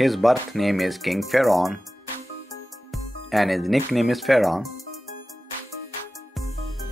His birth name is King Ferran and his nickname is Ferran.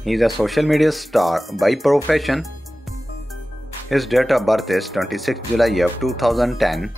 He is a social media star by profession. His date of birth is 26 July of 2010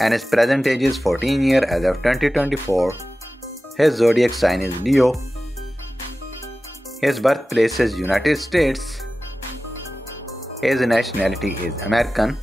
and his present age is 14 year as of 2024. His zodiac sign is Leo. His birthplace is United States. His nationality is American.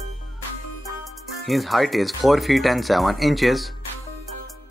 His height is 4 feet and 7 inches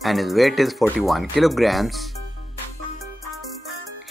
and his weight is 41 kilograms.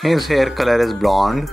His hair color is blonde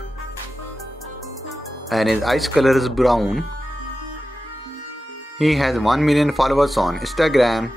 and his eyes color is brown. He has 1 million followers on Instagram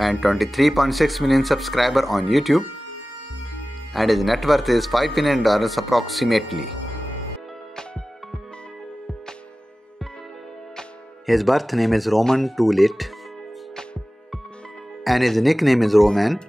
and 23.6 million subscribers on YouTube and his net worth is $5 million approximately. His birth name is Roman Too Lit and his nickname is Roman.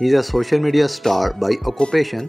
He is a social media star by occupation.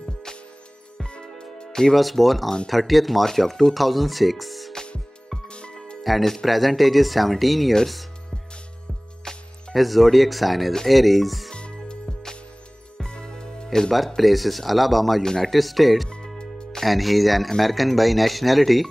He was born on 30th March of 2006 and his present age is 17 years. His zodiac sign is Aries. His birthplace is Alabama, United States and he is an American by nationality.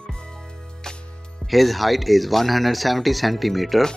His height is 170 centimeter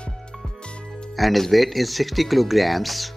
and his weight is 60 kilograms.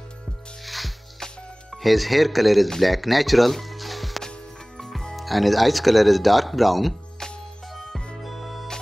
His hair color is black natural and his eyes color is dark brown.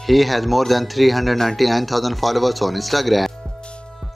He has more than 399,000 followers on Instagram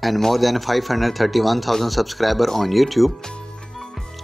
and more than 531,000 subscribers on YouTube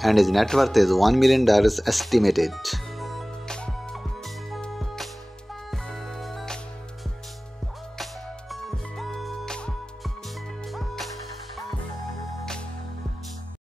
and his net worth is $1 million estimated.